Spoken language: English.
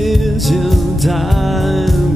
is your time.